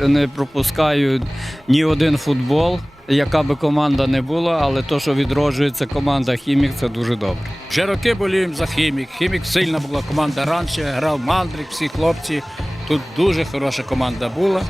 не пропускаю ні один футбол, яка би команда не була, але то, що відроджується команда Хімік, це дуже добре. Вже роки боліємо за хімік. Хімік сильна була команда раніше, грав Мандрик, всі хлопці. Тут дуже хороша команда була.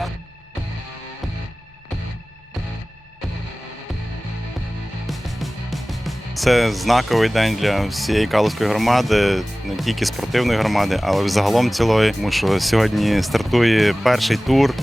Це знаковий день для всієї Калузької громади, не тільки спортивної громади, але й загалом цілої. Тому що сьогодні стартує перший тур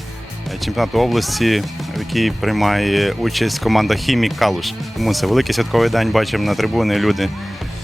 чемпіонату області, в якій приймає участь команда Хімік Калуш. Тому це великий святковий день. Бачимо на трибуни. Люди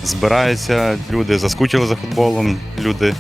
збираються, люди заскучили за футболом, люди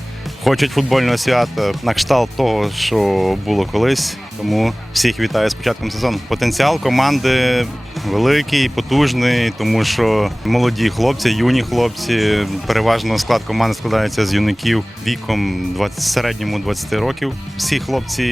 хочуть футбольного свята на кшталт того, що було колись. Тому всіх вітаю з початком сезону. Потенціал команди великий, потужний, тому що молоді хлопці, юні хлопці. Переважно склад команди складається з юнаків віком 20, середньому 20 років. Всі хлопці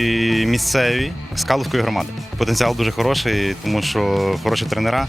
місцеві з Калузької громади. Потенціал дуже хороший, тому що хороші тренера,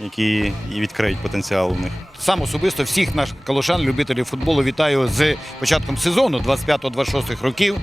які і відкриють потенціал у них. Сам особисто всіх наших калушан, любителів футболу, вітаю з початком сезону 25-26 років.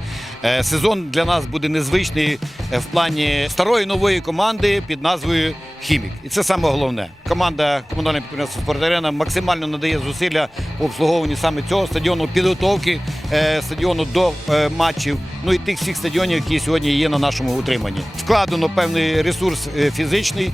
Е, Сезон для нас буде незвичний е, в плані старої нової команди під назвою Хімік. І це саме головне. Команда комунального підприємства «Спортарена» максимально надає зусилля по обслуговуванню саме цього стадіону, підготовки е, стадіону до матчів, ну і тих всіх стадіонів, які сьогодні є на нашому утриманні. Вкладено певний ресурс фізичний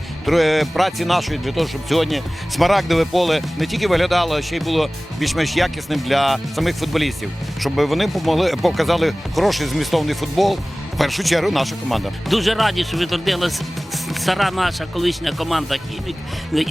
праці нашої для того, щоб сьогодні смарагдове поле не тільки виглядало, а ще й було більш-менш якісним для самих футболістів, щоб вони помогли показали хороший змістовний футбол. В першу чергу наша команда. Дуже раді, що ви відродилась стара наша колишня команда Хімік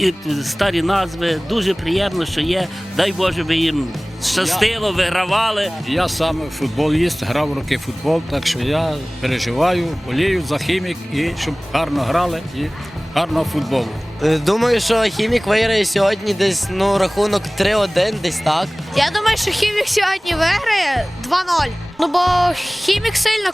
і старі назви. Дуже приємно, що є. Дай Боже, би їм щастило, вигравали. Я сам футболіст, грав роки футбол, так що я переживаю, болію за хімік і щоб гарно грали і гарного футболу. Е, Думаю, що хімік виграє сьогодні десь ну рахунок 3-1, десь так. Я думаю, що Хімік сьогодні виграє 2-0. Ну бо Хімік сильна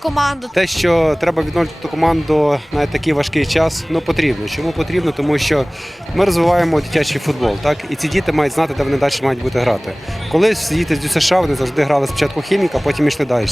команда. Те, що треба відновити ту команду на такий важкий час, ну потрібно. Чому потрібно? Тому що ми розвиваємо дитячий футбол, так і ці діти мають знати, де вони далі мають бути грати. Колись діти з США вони завжди грали спочатку хіміка, потім йшли далі.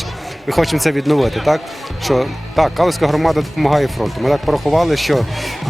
Ми хочемо це відновити. Так що так, Калицька громада допомагає фронту. Ми так порахували, що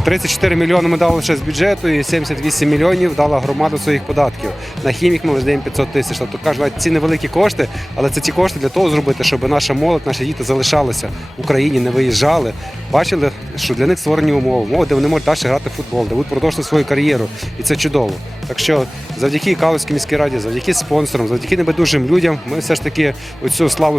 34 мільйони ми дали лише з бюджету, і 78 мільйонів дала громада своїх податків. На хімік ми лише даємо 500 тисяч. Тобто кажуть, ці невеликі кошти, але це ці кошти для того зробити, щоб наша молодь, наші діти залишалися в Україні, не виїжджали. Бачили, що для них створені умови, умови, де вони можуть далі грати в футбол, де будуть продовжувати свою кар'єру. І це чудово. Так що завдяки Калузькій міській раді, завдяки спонсорам, завдяки небайдужим людям, ми все ж таки оцю славу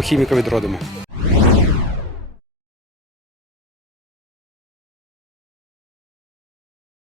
хіміка відродимо.